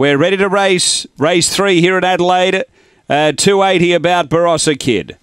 We're ready to race. Race three here at Adelaide. Uh, 280 about Barossa Kid.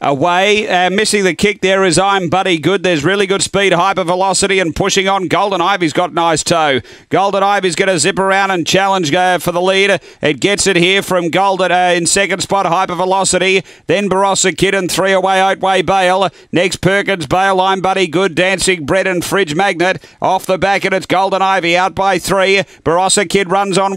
Away, uh, missing the kick there is I'm Buddy Good. There's really good speed, hyper velocity, and pushing on. Golden Ivy's got nice toe. Golden Ivy's going to zip around and challenge uh, for the lead. It gets it here from Golden uh, in second spot, hyper velocity. Then Barossa Kid and three away, Oatway Bale. Next Perkins Bale, I'm Buddy Good, Dancing Bread and Fridge Magnet. Off the back, and it's Golden Ivy out by three. Barossa Kid runs on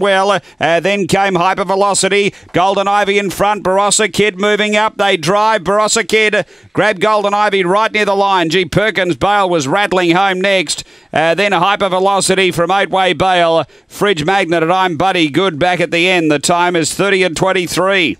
well. Uh, then came hyper velocity. Golden Ivy in front. Barossa Kid moving up. They drive. Barossa Kid grabbed Golden Ivy right near the line. G. Perkins Bale was rattling home next. Uh, then a hyper velocity from Oatway Bale. Fridge Magnet and I'm Buddy Good back at the end. The time is 30 and 23.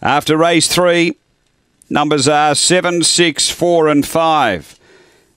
After race three, numbers are 7, 6, 4, and 5.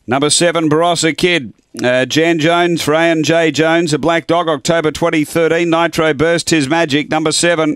Number 7, Barossa Kid. Uh, Jan Jones for A&J Jones, a black dog, October 2013. Nitro Burst, his magic. Number 7,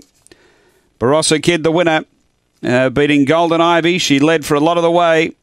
Barossa Kid, the winner. Uh, beating Golden Ivy. She led for a lot of the way.